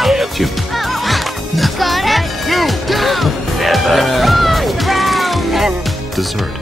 You. Got it? Dessert.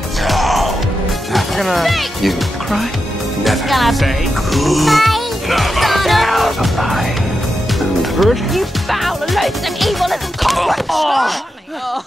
Gonna You. cry. Gonna Say. Gonna And You foul, loathsome, evil little cockroach! Oh